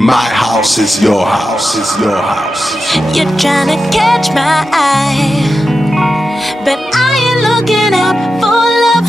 My house is your house, is your house. You're trying to catch my eye, but I ain't looking out for love.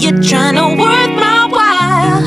You're trying to work my while,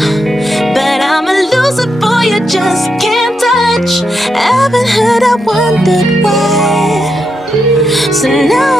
but I'm a loser boy you just can't touch. I haven't heard, I wondered why. So now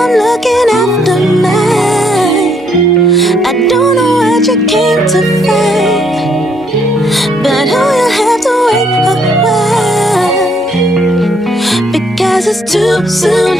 it's too soon,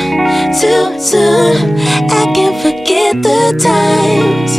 too soon. I can't forget the times.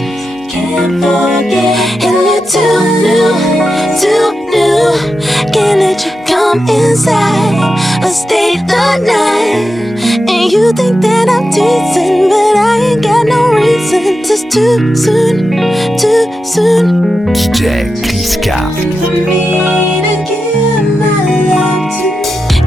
Can't forget. And you're too new, too new. Can't let you come inside Or stay the night And you think that I'm teasing But I ain't got no reason. It's too soon, too soon. DJ Kliska.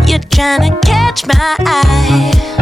You're trying to catch my eye,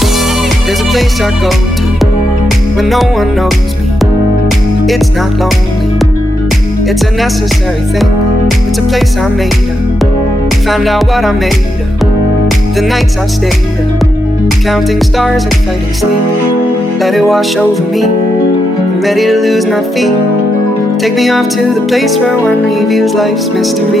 wash over me. I'm ready to lose my feet. Take me off to the place where one reviews life's mystery.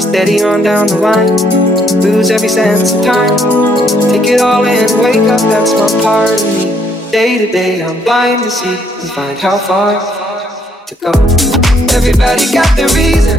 Steady on down the line, lose every sense of time. Take it all in, wake up, that's my part of me. Day to day, I'm blind to see and find how far to go. Everybody got their reason,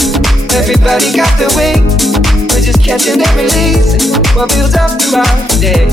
everybody got their way. We're just catching and releasing what builds up throughout the day.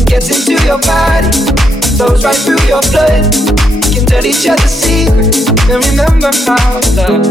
It gets into your body, flows right through your blood. We can tell each other secrets and remember how love.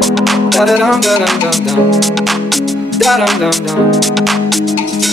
Da da dum dum dum dum. Da dum dum dum.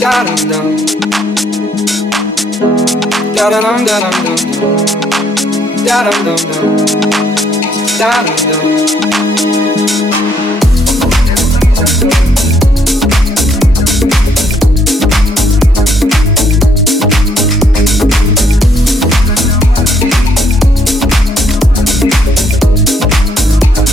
Da dum dum da dum dum dum. Da dum dum dum. Da dum dum.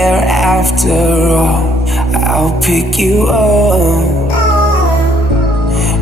There after all. I'll pick you up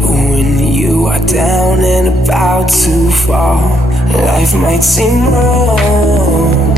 when you are down and about to fall. Life might seem wrong,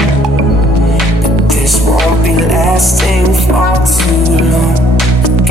but this won't be lasting for too long.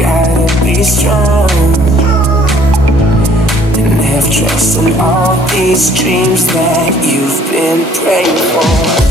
Gotta be strong. And have trust in all these dreams that you've been praying for.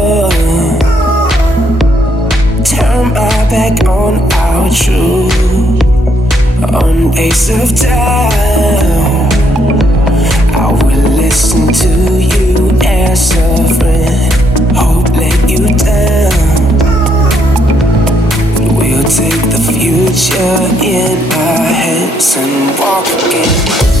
Picture in my heads and walk again.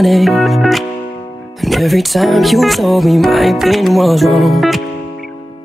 Name. And every time you told me my opinion was wrong,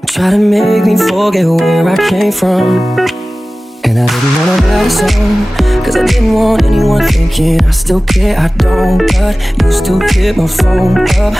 try to make me forget where I came from. And I didn't wanna write a song, cause I didn't want anyone thinking I still care, I don't, but you still hit my phone up.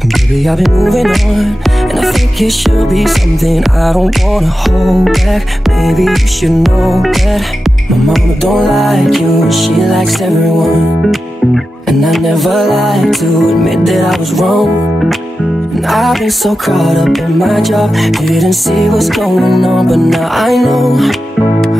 And baby, I've been moving on, and I think it should be something I don't wanna hold back. Maybe you should know that. My mama don't like you, she likes everyone. And I never like to admit that I was wrong. And I've been so caught up in my job, didn't see what's going on, but now I know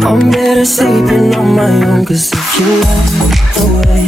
I'm better sleeping on my own. Cause if you love the way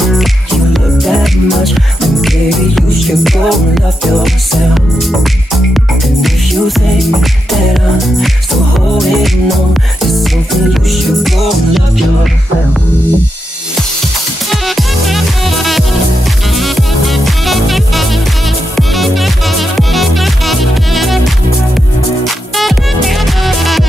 you look that much, then baby, you should go and love yourself.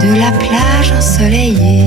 de la plage ensoleillée,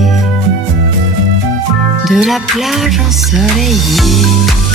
de la plage ensoleillée.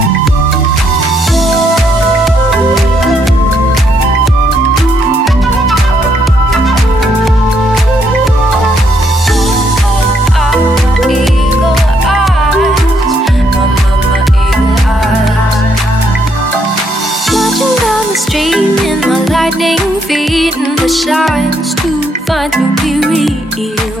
shines to find finally real.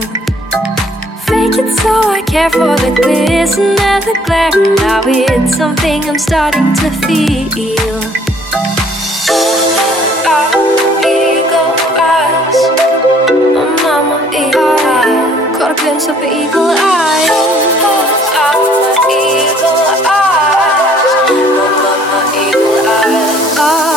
Fake it so I care for the glisten and the glare. Now it's something I'm starting to feel. Our ego eyes, my mama eagle eyes. caught a glimpse of an eagle eye.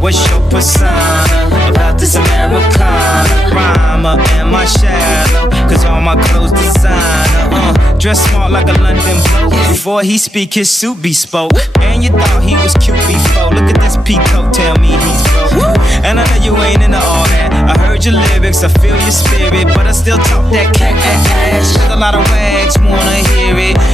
What's your persona about this Americana? Rhymer, am I shallow? Cause all my clothes designer. Uh, dress smart like a London bloke. Before he speak, his suit be spoke. And you thought he was cute before. Look at this peacoat, tell me he's broke. And I know you ain't into all that. I heard your lyrics, I feel your spirit, but I still talk that cat ass. A lot of wags wanna hear it.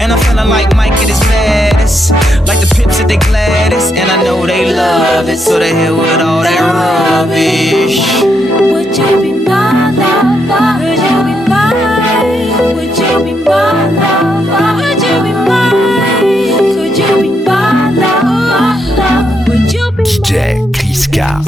And I'm feeling like Mike at his baddest. Like the pips at they gladdest. And I know they love it, so they hit with all that rubbish. Would you be my lover? Would you be mine? Would you be my lover? Would you be mine? Could you be my lover? Would you be DJ Chris Car.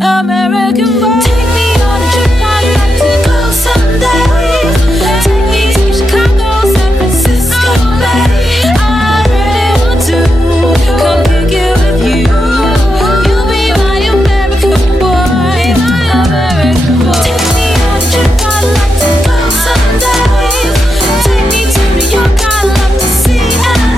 American boy.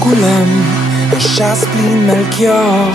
Angoulême, un Melchior,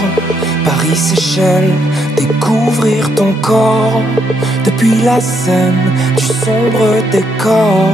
Paris Seychelles, découvrir ton corps. Depuis la scène du sombre décor,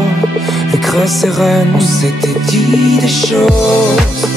les creux sereines, on s'était dit des choses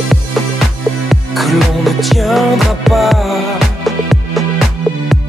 que l'on ne tiendra pas,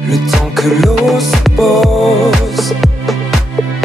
le temps que l'eau se pose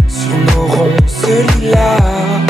sur nos ronces lilas.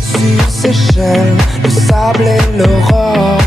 Sur Seychelles, le sable et l'aurore,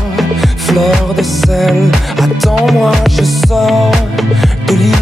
fleur de sel. Attends-moi, je sors de l'île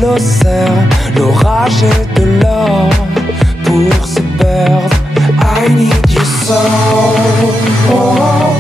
l'orage et de l'or pour se perdre. I need your soul, oh,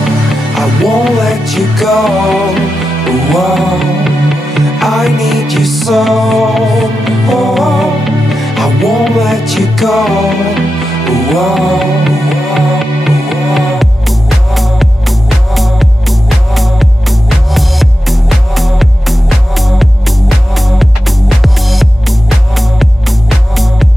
I won't let you go. Oh, I need your soul, oh, I won't let you go. Whoa.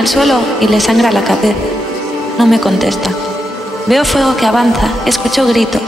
El suelo y le sangra la cabeza. No me contesta. Veo fuego que avanza, escucho gritos.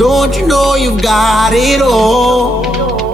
Don't you know you've got it all?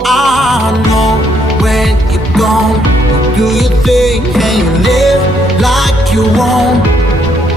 I know when you're gone, you do your thing and you live like you want.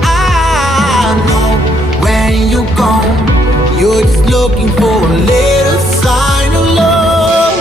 I know when you're gone, you're just looking for a little sign of love.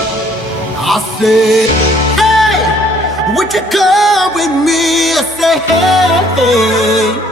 I said, Hey, would you come with me? I say, Hey,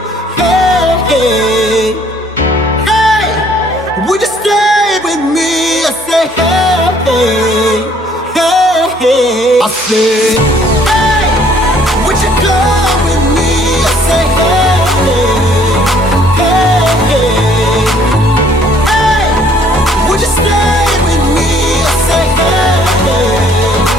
hey.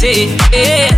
Say, yeah.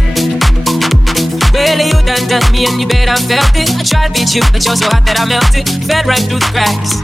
Well, you done done me and you bet I felt it. I tried to beat you, but you're so hot that I melted. Fell right through the cracks.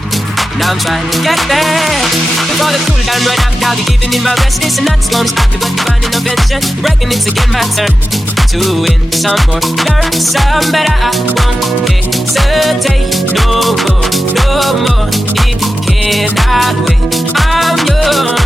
Now I'm trying to get back. Before the cool down run out, I'll be giving in my best. This and that's gonna stop me, but divine intervention. Breaking it's again my turn to win some more. Learn some, but I won't hesitate no more, no more. It cannot wait. I'm yours.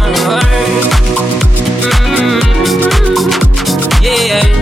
Mm-hmm yeah.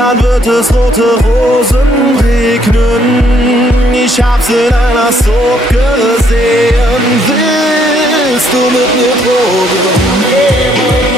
Dann wird es rote Rosen regnen. Ich hab's in einer Soap gesehen. Willst du mit mir Drogen nehmen?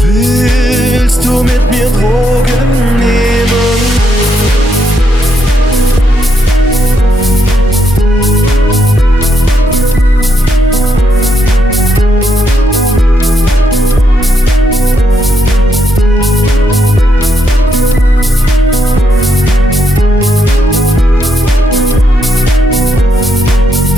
Willst du mit mir Drogen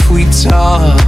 if we talk,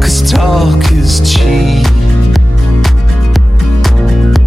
cause talk is cheap.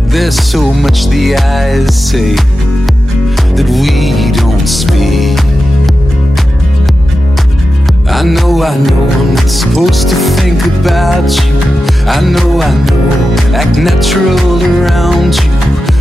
There's so much the eyes say that we don't speak. I know, I know, I'm not supposed to think about you. I know, I know, act natural around you.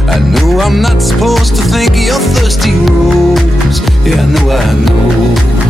I know I'm not supposed to think of your thirsty rose. Yeah, I know, I know,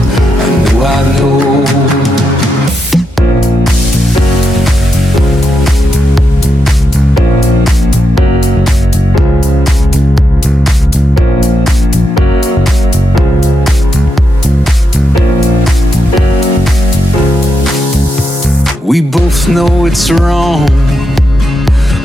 We both know it's wrong,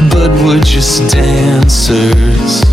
but we're just dancers.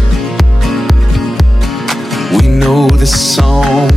We know the song,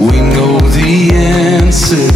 we know the answers.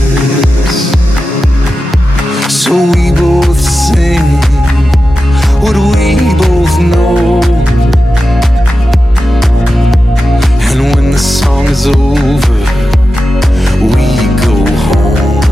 So we both sing what we both know. And when the song is over, we go home.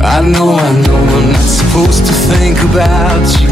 I know, I know, I'm not supposed to think about you.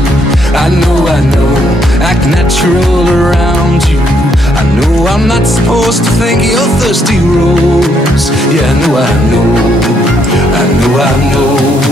I know, I know, act natural around you. Know I'm not supposed to think you're thirsty rose. Yeah, I know, I know, I know, I know.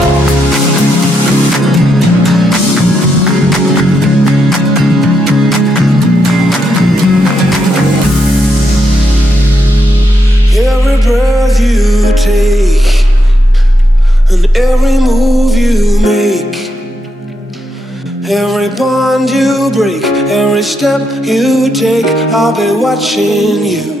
Step you take, I'll be watching you.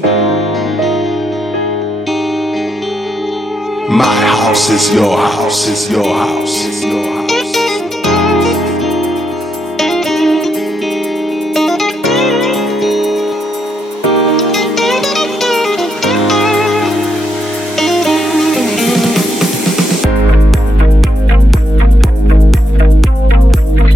My house is your house, is your house.